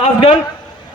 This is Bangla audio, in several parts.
লাস্ট গান।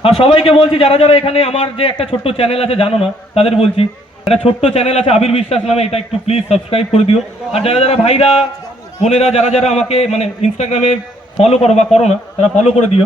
আর সবাইকে বলছি, যারা যারা এখানে আমার যে একটা ছোট্ট চ্যানেল আছে, জানো না, তাদের বলছি, একটা ছোট্ট চ্যানেল আছে আবির বিশ্বাস নামে, এটা একটু প্লিজ সাবস্ক্রাইব করে দিও। আর যারা যারা ভাইরা, বোনেরা, যারা যারা আমাকে মানে ইনস্টাগ্রামে ফলো করো বা করো না, তারা ফলো করে দিও।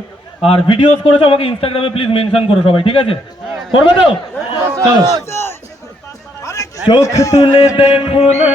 আর ভিডিওস করেছ, আমাকে ইনস্টাগ্রামে প্লিজ মেনশন করো সবাই, ঠিক আছে? করবে তো? চলো। চোখ তুলে দেখো না।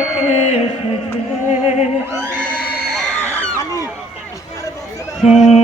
হুম।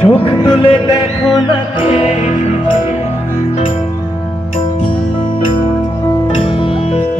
চোখ তুলে দেখো না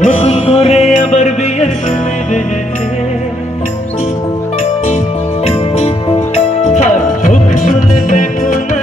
নতুন করে আবার বিয়ের বেজেছে আর চোখ তুলে দেখো না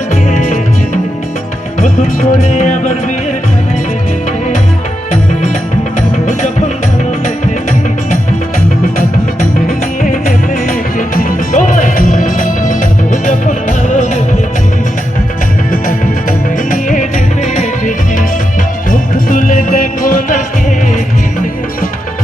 নতুন করে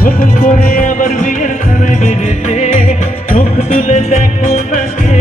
নতুন করে আবার বিয়ের খানে বেড়েছে চোখ তুলে দেখো না কে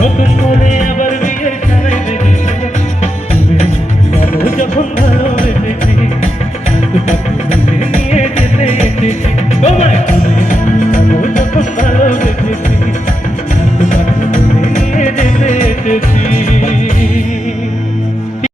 নতুন করে আবার বিয়ের খানে বেড়েছে যখন ভালোবেসেছি নিয়ে যেতে এসেছি। তোমায় যখন ভালোবেসেছি